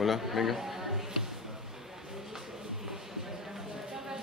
Hola, venga.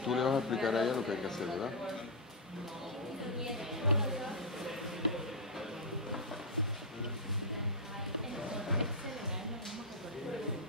Tú le vas a explicar a ella lo que hay que hacer, ¿verdad?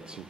Sí.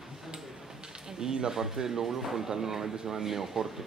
Y la parte del lóbulo frontal normalmente se llama neocórtex.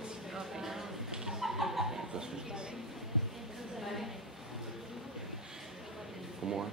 No te asustes. ¿Cómo va?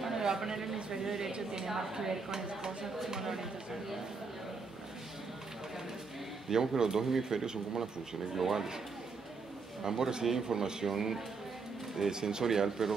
Bueno, le va a poner el hemisferio derecho, tiene más que ver con esas cosas como la orientación. Digamos que los dos hemisferios son como las funciones globales. Ambos reciben información eh, sensorial, pero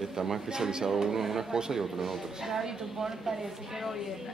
está más especializado uno en una cosa y otro en otras. Claro, y tu parece que lo bien, que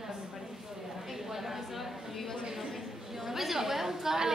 Pues se puede buscar.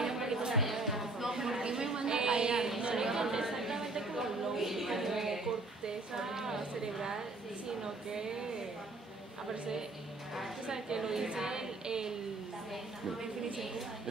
No, ¿por qué me manda Eh, allá? no es exactamente como lo como corteza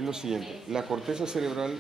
lo siguiente, la corteza cerebral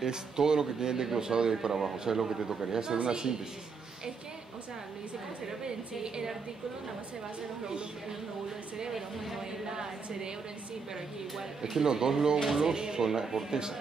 es todo lo que tienes desglosado de ahí para abajo, o sea, es lo que te tocaría hacer una síntesis. Es que, o sea, lo dice como cerebro, pero en sí el artículo nada más se basa en los lóbulos, en los lóbulos del cerebro, no en la- el cerebro en sí, pero aquí igual. Es que los dos lóbulos son la corteza.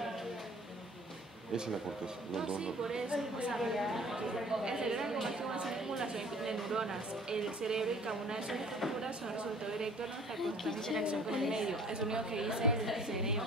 Esa es la corteza, los No, dos sí, lóbulos. por eso. O sea, el cerebro no es que una acumulación de neuronas. El cerebro y cada una de esas estructuras son resultado directo de nuestra constante interacción con el medio. Es lo único que dice el cerebro.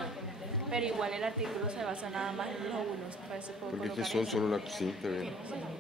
Pero igual el artículo se basa nada más en los eso puedo Porque es que son solo la... Sí, te.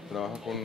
Trabaja con...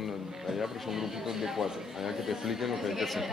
Allá, pero son grupitos de cuatro. Allá que te expliquen lo que hay que hacer.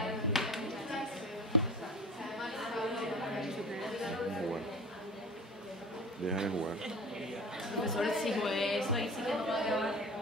Muy bueno. Deja de jugar. Profesor, sí que no va a grabar.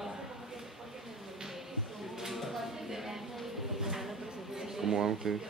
¿Cómo van ustedes?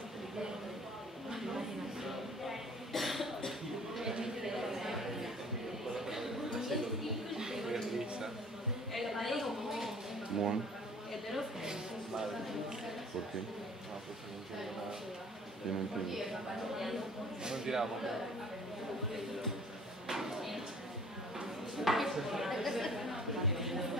¿Por qué? Yo no entiendo.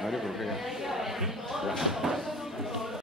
反正就是这样。